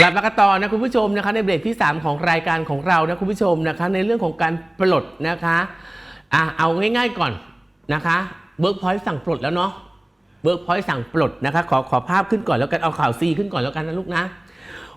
กลับมากันต่อนะคุณผู้ชมนะคะในเบรกที่ 3 ของรายการของเรานะคุณผู้ชมนะคะในเรื่องของการปลดนะคะอะเอาง่ายๆก่อนนะคะเบิร์กพอยต์สั่งปลดแล้วเนาะเบิร์กพอยต์สั่งปลดนะคะขอขอภาพขึ้นก่อนแล้วกันเอาข่าวซีขึ้นก่อนแล้วกันนะลูกนะ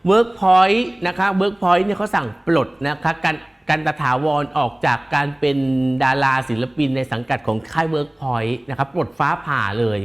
เวิร์กพอยต์นะคะเวิร์กพอยต์เนี่ยเขาสั่งปลดนะคะการการตถาวรออกจากการเป็นดาราศิลปินในสังกัดของค่ายเวิร์กพอยต์นะครับปลดฟ้าผ่าเลย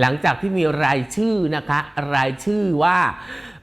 หลังจากที่มีรายชื่อนะคะรายชื่อว่า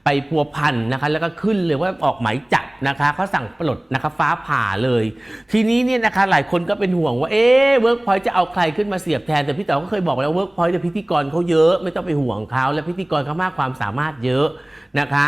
ไปพัวพันนะคะแล้วก็ขึ้นเลยว่าออกหมายจับนะคะเขาสั่งปลดนะคะฟ้าผ่าเลย ทีนี้เนี่ยนะคะหลายคนก็เป็นห่วงว่าเอ๊เวิร์กพอยจะเอาใครขึ้นมาเสียบแทน แต่พี่เต๋อก็เคยบอกแล้วเวิร์กพอยต์แต่พิธีกรเขาเยอะไม่ต้องไปห่วงเขาและพิธีกรเขามากความสามารถเยอะนะคะ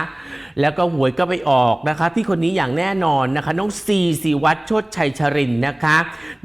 แล้วก็หวยก็ไปออกนะคะ ที่คนนี้อย่างแน่นอนนะคะน้องซีสีวัตรชดชัยชรินนะคะ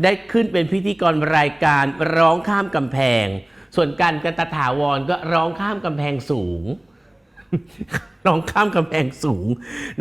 ได้ขึ้นเป็นพิธีกรรายการร้องข้ามกำแพง ส่วนการกันตถาวรก็ร้องข้ามกำแพงสูง ร้องข้ามกำแพงสูง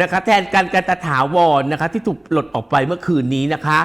นะคะ แทนการการตถาวรนะคะ ที่ถูกปลดออกไปเมื่อคืนนี้นะคะ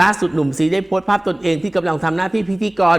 ล่าสุดหนุ่มซีได้โพสต์ภาพตนเองที่กำลังทำหน้าที่พิธีกร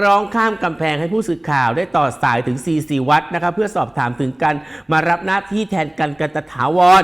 ร้องข้ามกำแพงให้ผู้สื่อข่าวได้ต่อสายถึงซีซีวัดนะคะ เพื่อสอบถามถึงการมารับหน้าที่แทนการกระตถาวร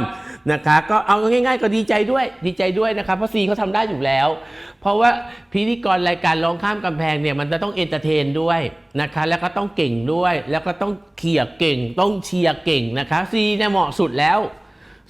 นะคะ ก็เอาง่าย ๆ ก็ดีใจด้วยดีใจด้วยนะคะเพราะซีเขาทำได้อยู่แล้ว เพราะว่าพิธีกรรายการร้องข้ามกำแพงเนี่ยมันจะต้องเอนเตอร์เทนด้วยนะคะ แล้วก็ต้องเก่งด้วย แล้วก็ต้องเขี่ยเก่ง ต้องเชียร์เก่งนะคะซีเนี่ยเหมาะสุดแล้ว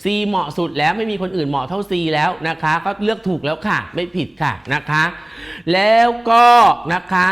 ซีเหมาะสุดแล้วไม่มีคนอื่นเหมาะเท่าซีแล้วนะคะ ก็เลือกถูกแล้วค่ะ ไม่ผิดค่ะนะคะ แล้วก็นะคะ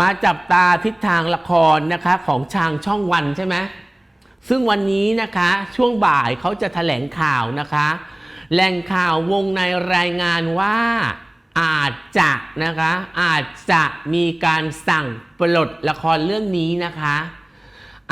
มาจับตาทิศทางละครนะคะของทางช่องวันใช่ไหม ซึ่งวันนี้นะคะช่วงบ่ายเขาจะแถลงข่าวนะคะ แหล่งข่าววงในรายงานว่าอาจจะนะคะอาจจะมีการสั่งปลดละครเรื่องนี้นะคะ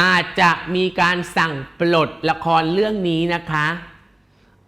อาจจะมีการสั่งปลดละครเรื่องนี้นะคะ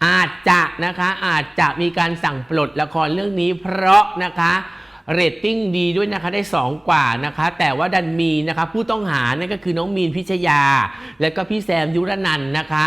อาจจะนะคะอาจจะมีการสั่งปลดละครเรื่องนี้ เพราะนะคะ เรตติ้งดีด้วยนะคะได้ 2 กว่านะคะ แต่ว่าดันมีนะคะผู้ต้องหานั่นก็คือน้องมีนพิชยา และก็พี่แซมยุรนันนะคะ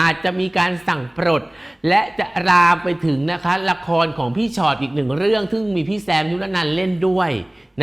อาจจะมีการสั่งปลดและจะรามไปถึงนะคะ ละครของพี่ชอตอีกหนึ่งเรื่อง ซึ่งมีพี่แซมยุรนันเล่นด้วย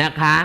นะคะ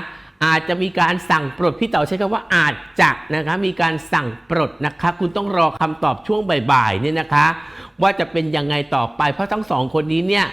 อาจจะมีการสั่งปลดพี่เต๋อใช้คำว่าอาจจะนะคะมีการสั่งปลดนะคะ คุณต้องรอคำตอบช่วงบ่ายๆเนี่ยนะคะ ว่าจะเป็นยังไงต่อไปเพราะทั้งสองคนนี้เนี่ย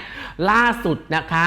ล่าสุดนะคะ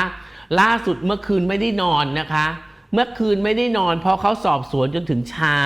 ล่าสุดเมื่อคืนไม่ได้นอนนะคะ เมื่อคืนไม่ได้นอน เพราะเขาสอบสวนจนถึงเช้า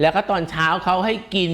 แล้วก็ตอนเช้าเขาให้กิน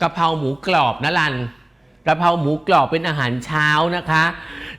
กะเพราหมูกรอบนะลันกะเพราหมูกรอบเป็นอาหารเช้านะคะ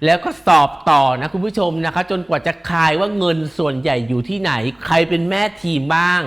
แล้วก็สอบต่อนะคุณผู้ชมนะคะ จนกว่าจะคลายว่าเงินส่วนใหญ่อยู่ที่ไหน ใครเป็นแม่ทีมบ้าง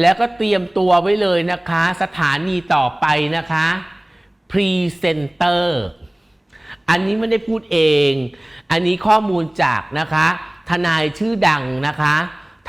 แล้วก็เตรียมตัวไว้เลยนะคะ สถานีต่อไปนะคะพรีเซนเตอร์ อันนี้ไม่ได้พูดเอง อันนี้ข้อมูลจากนะคะ ทนายชื่อดังนะคะ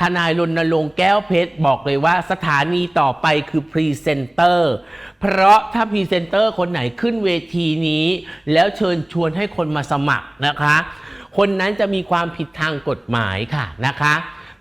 ทนายรณรงค์แก้วเพชรบอกเลยว่าสถานีต่อไปคือพรีเซนเตอร์เพราะถ้าพรีเซนเตอร์คนไหนขึ้นเวทีนี้ แล้วเชิญชวนให้คนมาสมัครนะคะ คนนั้นจะมีความผิดทางกฎหมายค่ะนะคะ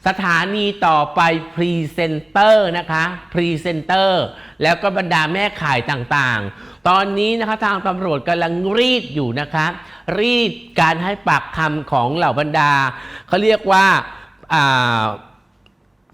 สถานีต่อไปพรีเซนเตอร์นะคะพรีเซนเตอร์แล้วก็บรรดาแม่ขายต่างๆ ตอนนี้นะคะทางตำรวจกำลังรีดอยู่นะคะ รีดการให้ปากคำของเหล่าบรรดาเขาเรียกว่า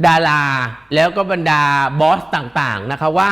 ดาราแล้วก็บรรดาบอสต่างๆนะคะว่า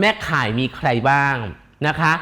แม่ขายมีใครบ้างนะคะ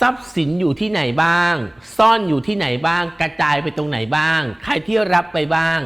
ทรัพย์สินอยู่ที่ไหนบ้าง ซ่อนอยู่ที่ไหนบ้าง กระจายไปตรงไหนบ้าง ใครที่รับไปบ้าง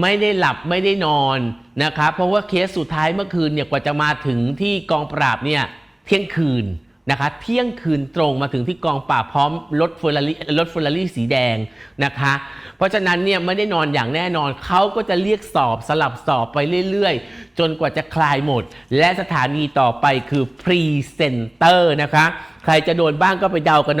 ไม่ได้หลับไม่ได้นอนนะคะเพราะว่าเคสสุดท้ายเมื่อคืนเนี่ยกว่าจะมาถึงที่กองปราบเนี่ยเที่ยงคืน นะคะเที่ยงคืนตรงมาถึงที่กองปราพร้อมรถเฟอร์รารี่รถเฟอร์รารี่สีแดงนะคะ เพราะฉะนั้นเนี่ยไม่ได้นอนอย่างแน่นอนเขาก็จะเรียกสอบสลับสอบไปเรื่อยๆ จนกว่าจะคลายหมด และสถานีต่อไปคือพรีเซนเตอร์นะคะใครจะโดนบ้างก็ไปเดากันเ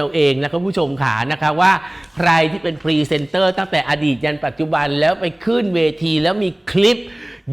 อาเองนะครับผู้ชมขานะคะว่าใครที่เป็นพรีเซนเตอร์ตั้งแต่อดีตยันปัจจุบันแล้วไปขึ้นเวทีแล้วมีคลิป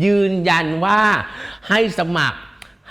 ยืนยันว่าให้สมัคร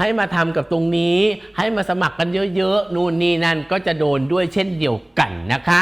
ให้มาทำกับตรงนี้ ให้มาสมัครกันเยอะๆ นู่นนี่นั่นก็จะโดนด้วยเช่นเดียวกันนะคะ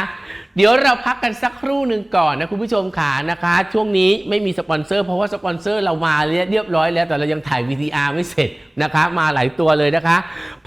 เดี๋ยวเราพักกันสักครู่หนึ่งก่อนนะคุณผู้ชมขานะคะ ช่วงนี้ไม่มีสปอนเซอร์เพราะว่าสปอนเซอร์เรามาเรียบร้อยแล้วแต่เรายังถ่าย VTR ไม่เสร็จนะคะ มาหลายตัวเลยนะคะ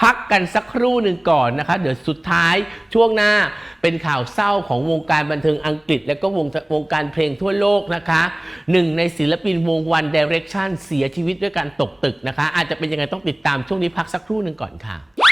พักกันสักครู่หนึ่งก่อนนะคะ เดี๋ยวสุดท้ายช่วงหน้าเป็นข่าวเศร้าของวงการบันเทิงอังกฤษ และก็วงวงการเพลงทั่วโลกนะคะหนึ่งในศิลปินวง One Direction เสียชีวิตด้วยการตกตึกนะคะ อาจจะเป็นยังไงต้องติดตามช่วงนี้พักสักครู่หนึ่งก่อนค่ะ